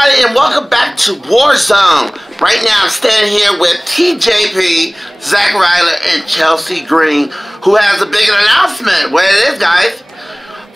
everybody, and welcome back to Warzone. Right now, I'm standing here with TJP, Zack Ryder, and Chelsea Green, who has a big announcement. What it is, guys?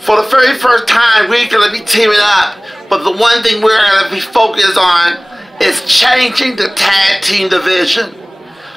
For the very first time, we're going to be teaming up, but the one thing we're going to be focused on is changing the tag team division.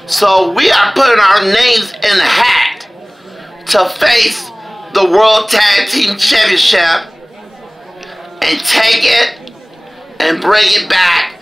So we are putting our names in the hat to face the World Tag Team Championship and take it and bring it back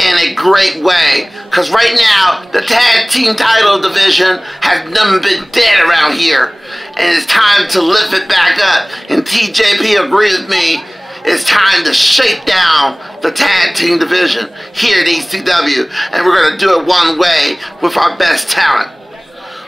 in a great way. Because right now, the tag team title division has never been dead around here. And it's time to lift it back up. And TJP agrees with me. It's time to shake down the tag team division here at ECW. And we're going to do it one way with our best talent.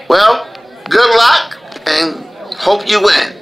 Well, good luck and hope you win.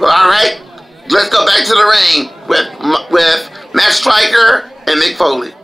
All right, let's go back to the ring with with Matt Striker and Mick Foley.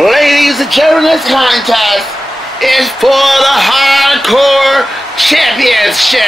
Ladies and gentlemen, this contest is for the Hardcore Championship.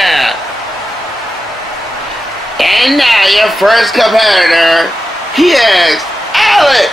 And now your first competitor, he is Alex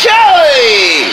Shelley.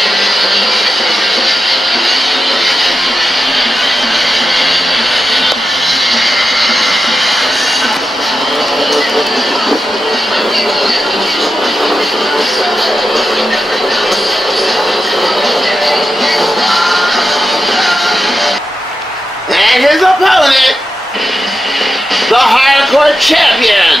Hardcore champion,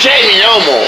Jamie Noble.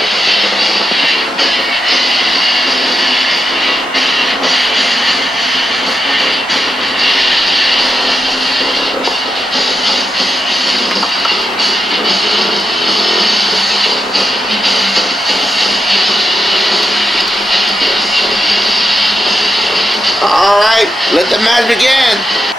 All right, let the match begin.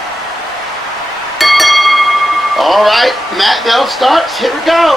All right, Matt Bell starts. Here we go.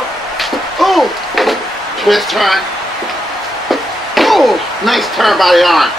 Ooh, twist turn. Ooh, nice turn by the arm.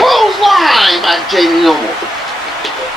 Clothesline by Jamie Noble.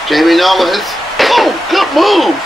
Jamie Noble has, ooh, good move.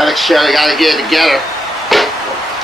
Alex Shelley got to get it together.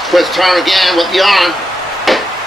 Twist turn again with the arm.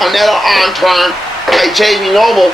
Another arm turn by Jamie Noble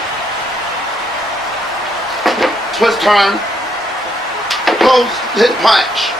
twist turn, post hit punch.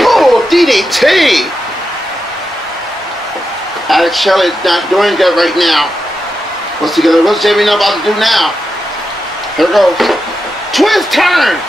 Oh, DDT! Alex Shelley's not doing good right now. What's he gonna, what's Jamie know about to do now? Here goes. Twist turn!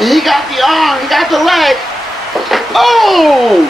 And he got the arm, he got the leg. Oh!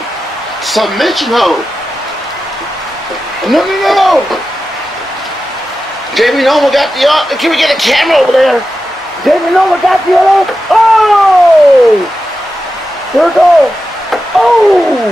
Submission hold. No, no, no, no! Jamie Noble got the arm. Can we get a camera over there? Jamie Noble got the other. Oh! Here it goes. Oh!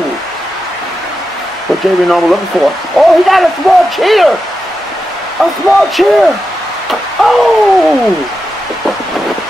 What Jamie Noble looking for? Oh, he got a small chair. A small chair. Oh!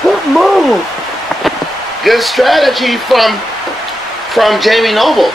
Good move. Good strategy from from Jamie Noble.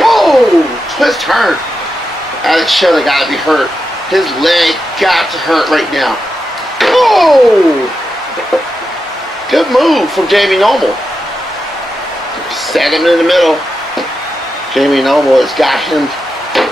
Oh! Twist turn. Alex Shelley gotta be hurt. His leg got to hurt right now. Oh! Good move from Jamie Noble. Set him in the middle. Jamie Noble has got him.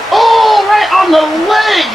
Oh, right on the leg!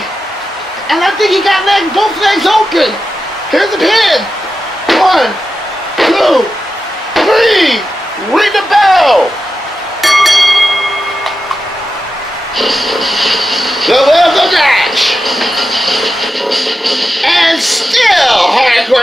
And I think he got leg, both legs open. Here's the pin. One, two, three.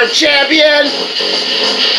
Champion,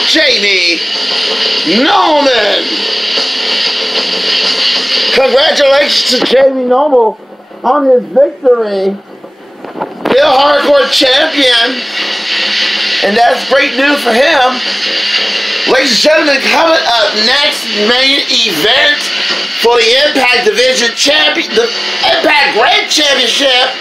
Jamie Noble. Congratulations to Jamie Noble on his victory. Still hardcore champion. And that's great news for him. Ladies and gentlemen, coming up next main event for the Impact Division Champion, the Impact Grand Championship.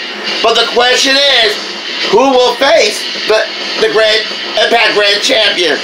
But the question is, who will face the, the Grand Impact Grand Champion?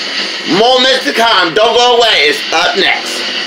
Moments to come. Don't go away. It's up next.